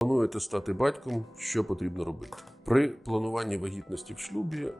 Плануєте стати батьком, що потрібно робити? При плануванні вагітності в шлюбі е,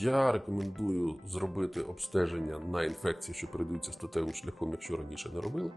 я рекомендую зробити обстеження на інфекції, що передаються статевим шляхом, якщо раніше не робили.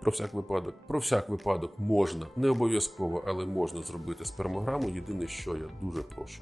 Про всяк випадок. Про всяк випадок можна, не обов'язково, але можна зробити спермограму. Єдине, що я дуже прошу.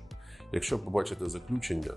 Якщо побачите заключення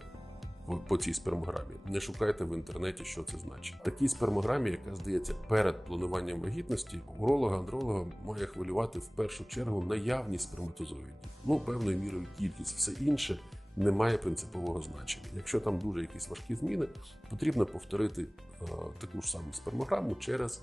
по цій спермограмі, не шукайте в інтернеті, що це значить. Такій спермограмі, яка здається перед плануванням вагітності, уролога андролога має хвилювати в першу чергу наявність сперматозоїдів. Ну, певною мірою кількість, все інше не має принципового значення. Якщо там дуже якісь важкі зміни, потрібно повторити е, таку ж саму спермограму через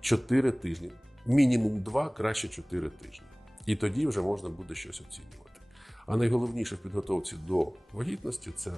4 тижні. Мінімум 2, краще 4 тижні. І тоді вже можна буде щось оцінювати. А найголовніше в підготовці до вагітності це е,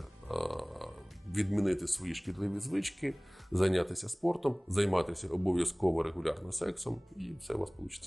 відмінити свої шкідливі звички, зайнятися спортом, займатися обов'язково регулярно сексом, і все у вас вийде.